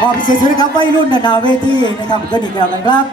ขอพิเศษสุดนะครับวัยรุ่นนาเวทีนะครับก็ดีแล้วกันครับ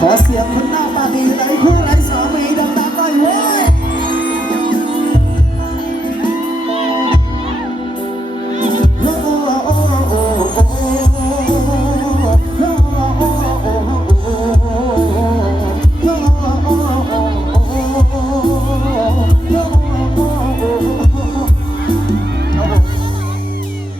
ขอเสียงคนหน้าปาดีไหลคู่ไหลสองเม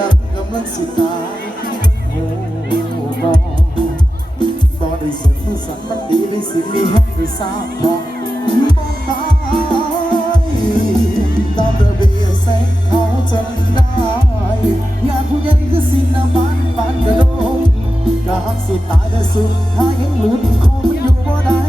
รักกำลังสิตายโอ้บอบ่ได้สนผู้สัตว์มันดีเลยสิมีให้ได้ทราบบอกบอกไปตามระเบียบเสกเขาจนได้งานผู้ใหญ่ก็สินาบ้านปานกระโดงกะหักสิตายแต่สุดท้ายยังหลุดคงไม่อยู่บ่ได้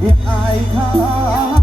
เห็นอายเขา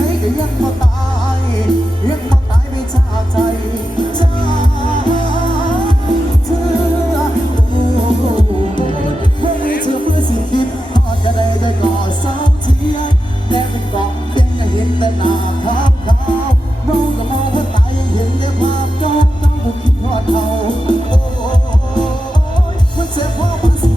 Để nhắc.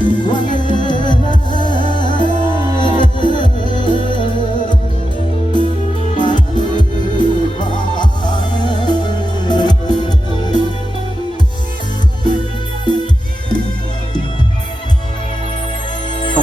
ขอบ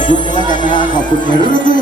คุณกันแล้วกันะขอบคุณเรื่องที่